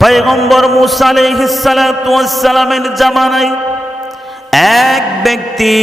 পয়গম্বর মুসা আলাইহিসসালামের জামানায় এক ব্যক্তি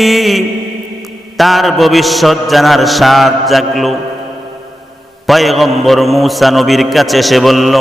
তার ভবিষ্যৎ জানার স্বাদ জাগলো। পয়গম্বর মুসা নবীর কাছে এসে বলল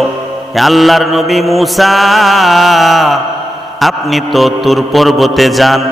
আল্লাহর নবী মুসা, আপনি তো তুর পর্বতে যান।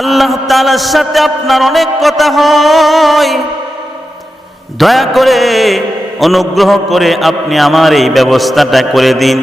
আল্লাহ তালার সাথে আপনার অনেক কথা হয়। দয়া করে অনুগ্রহ করে আপনি আমার এই ব্যবস্থাটা করে দিন।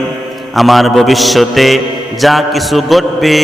আমার ভবিষ্যতে যা কিছু ঘটবে,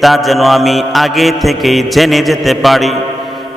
তা যেন আমি আগে থেকেই জেনে যেতে পারি।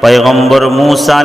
পয়গম্বর মুসা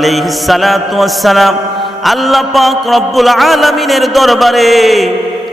সালাম আল্লাহ পাক রব্বুল আলামিনের দরবারে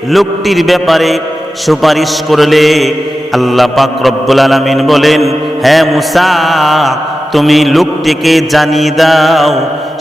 লোকটির ব্যাপারে সুপারিশ করলে আল্লাহ পাক রব্বুল আলামিন বলেন হ্যাঁ মুসা, তুমি লোকটিকে জানিয়ে দাও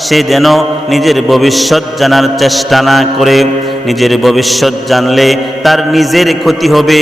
সে যেন নিজের ভবিষ্যৎ জানার চেষ্টা না করে, নিজের ভবিষ্যৎ জানলে তার নিজের ক্ষতি হবে।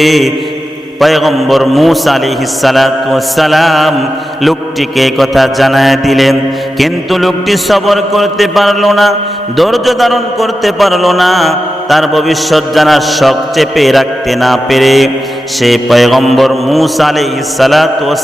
পয়গম্বর মুসা সালাম লোকটিকে কথা জানায় দিলেন, কিন্তু লোকটি সবর করতে পারল না, ধৈর্য ধারণ করতে পারল না তার ভবিষ্যৎ জানার শখ চেপে রাখতে না পেরে সে পয়গম্বর মুসা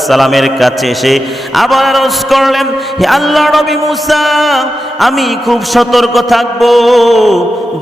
সালামের কাছে এসে আবার আরজ করলেন, হে আল্লাহ নবী মুসা, আমি খুব সতর্ক থাকব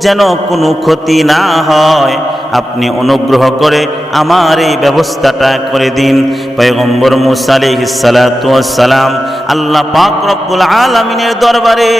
যেন কোনো ক্ষতি না হয়। আপনি অনুগ্রহ করে আমার এই ব্যবস্থাটা করে দিন। পয়গম্বর মুসা সালাম আল্লাহ পাক রব্বুল আলমিনের দরবারে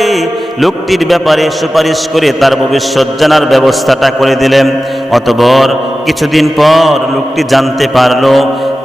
লোকটির ব্যাপারে সুপারিশ করে তার ভবিষ্যৎ জানার ব্যবস্থাটা করে দিলেন। অতবর কিছুদিন পর লোকটি জানতে পারল,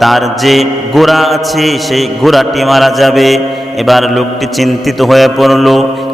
তার যে গোড়া আছে সেই গোড়াটি মারা যাবে। এবার লোকটি চিন্তিত হয়ে পড়ল,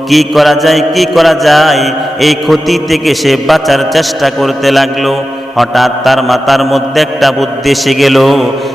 কি করা যায়, কি করা যায়? এই ক্ষতি থেকে সে বাঁচার চেষ্টা করতে লাগল। হঠাৎ তার মাথার মধ্যে একটা বুদ্ধি এসে গেল,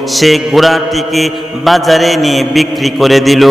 সে ঘোড়াটিকে বাজারে নিয়ে বিক্রি করে দিল।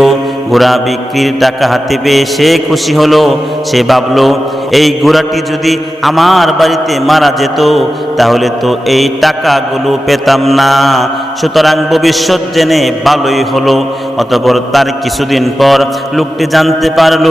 ঘোড়া বিক্রির টাকা হাতে পেয়ে সে খুশি হলো। সে ভাবলো, এই ঘোড়াটি যদি আমার বাড়িতে মারা যেত, তাহলে তো এই টাকাগুলো পেতাম না। সুতরাং ভবিষ্যৎ জেনে ভালোই হলো। অতপর তার কিছুদিন পর লোকটি জানতে পারল,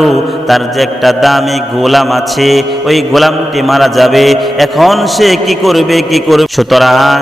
তার যে একটা দামি গোলাম আছে, ওই গোলামটি মারা যাবে। এখন সে কি করবে কি করবে? সুতরাং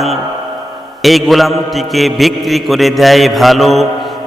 এই গোলামটিকে বিক্রি করে দেয় ভালো।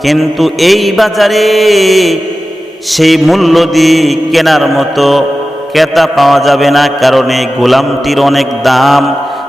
কিন্তু এই বাজারে সেই মূল্য দিয়ে কেনার মতো ক্রেতা পাওয়া যাবে না, কারণ এই গোলামটির অনেক দাম।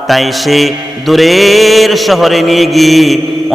তাই সে দূরের শহরে নিয়ে গিয়ে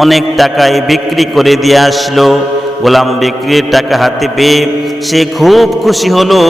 অনেক টাকায় বিক্রি করে দিয়ে আসলো। গোলাম বিক্রির টাকা হাতে পেয়ে সে খুব খুশি হলো।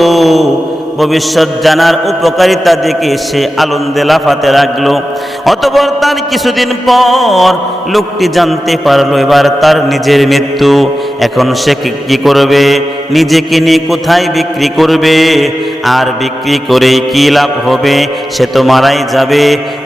ভবিষ্যৎ জানার উপকারিতা দেখে সে আনন্দে লাফাতে লাগল। অতপর তার কিছুদিন পর লোকটি জানতে পারল এবার তার নিজের মৃত্যু। এখন সে কি- করবে? নিজেকে নিয়ে কোথায় বিক্রি করবে? আর বিক্রি করে কি লাভ হবে? সে তো মারাই যাবে।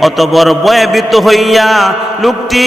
অতপর ভয়ভীত হইয়া লোকটি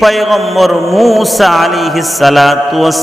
পয়গম্বর মুসা আলী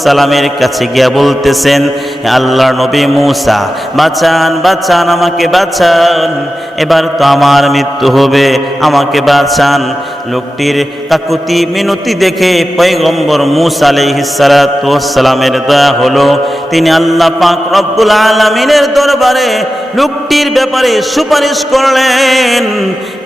সালামের কাছে গিয়া বলতেছেন আল্লাহ নবী মুসা, বাঁচান বাঁচান, আমাকে বাঁচান। এবার তো আমার মৃত্যু হবে, আমাকে বাঁচান। লোকটির কাকুতি মিনতি দেখে পয়গম্বর মুসা আলাইহিসালামের দয়া হলো। তিনি আল্লাহ পাক রব্বুল আলমিনের দরবারে লোকটির ব্যাপারে সুপারিশ করলেন।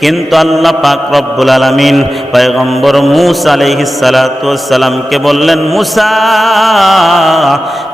কিন্তু আল্লাহ পাক রব্বুল আলমিন পয়গম্বর মুসা আলাইহিসালামকে বললেন, মুসা,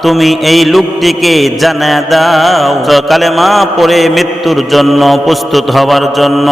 তুমি এই লোকটিকে জানায় দাও। সকালে মা পড়ে মৃত্যুর জন্য প্রস্তুত হওয়ার জন্য।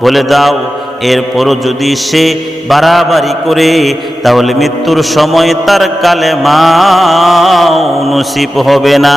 বলে দাও, এরপরও যদি সে বাড়াবাড়ি করে, তাহলে মৃত্যুর সময় তার কালে মা নসিব হবে না।